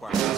requirements.